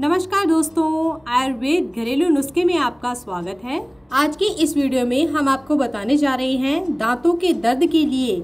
नमस्कार दोस्तों, आयुर्वेद घरेलू नुस्खे में आपका स्वागत है। आज की इस वीडियो में हम आपको बताने जा रहे हैं दांतों के दर्द के लिए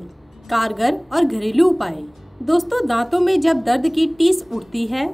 कारगर और घरेलू उपाय। दोस्तों, दांतों में जब दर्द की टीस उठती है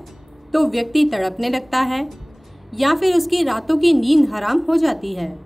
तो व्यक्ति तड़पने लगता है, या फिर उसकी रातों की नींद हराम हो जाती है।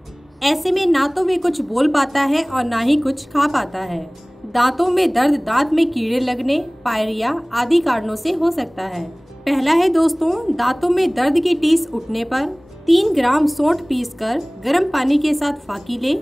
ऐसे में ना तो वे कुछ बोल पाता है और ना ही कुछ खा पाता है। दांतों में दर्द दांत में कीड़े लगने, पायरिया आदि कारणों से हो सकता है। पहला है दोस्तों, दांतों में दर्द की टीस उठने पर तीन ग्राम सोंठ पीस कर गर्म पानी के साथ फाकी ले।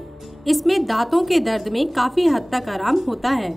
इसमें दांतों के दर्द में काफ़ी हद तक आराम होता है।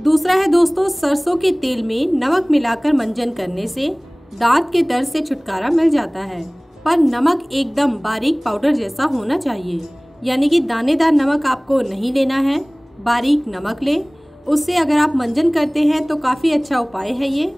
दूसरा है दोस्तों, सरसों के तेल में नमक मिलाकर मंजन करने से दांत के दर्द से छुटकारा मिल जाता है। पर नमक एकदम बारीक पाउडर जैसा होना चाहिए। यानी कि दानेदार नमक आपको नहीं लेना है, बारीक नमक ले। उससे अगर आप मंजन करते हैं तो काफ़ी अच्छा उपाय है ये।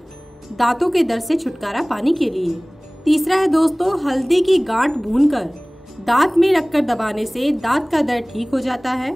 दांतों के दर्द से छुटकारा पाने के लिए। तीसरा है दोस्तों, हल्दी की गांठ भूनकर दांत में रखकर दबाने से दांत का दर्द ठीक हो जाता है।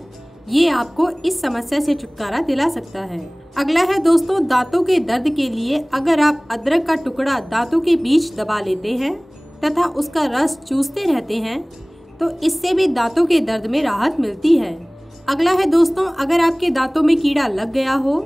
ये आपको इस समस्या से छुटकारा दिला सकता है। अगला है दोस्तों, दांतों के दर्द के लिए अगर आप अदरक का टुकड़ा दांतों के बीच दबा लेते हैं तथा उसका रस चूसते रहते हैं तो इससे भी दांतों के दर्द में राहत मिलती है। अगला है दोस्तों, अगर आपके दांतों में कीड़ा लग गया हो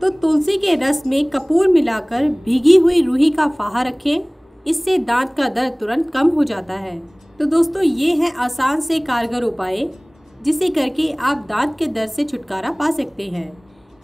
तो तुलसी के रस में कपूर मिलाकर भीगी हुई रूही का फाहा रखें। इससे दांत का दर्द तुरंत कम हो जाता है। तो दोस्तों, ये है आसान से कारगर उपाय, जिसे करके आप दांत के दर्द से छुटकारा पा सकते हैं।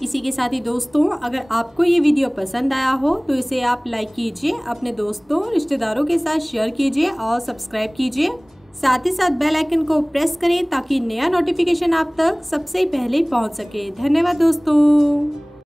इसी के साथ ही दोस्तों, अगर आपको ये वीडियो पसंद आया हो तो इसे आप लाइक कीजिए, अपने दोस्तों रिश्तेदारों के साथ शेयर कीजिए और सब्सक्राइब कीजिए। साथ ही साथ बेल आइकन को प्रेस करें, ताकि नया नोटिफिकेशन आप तक सबसे पहले पहुँच सके। धन्यवाद दोस्तों।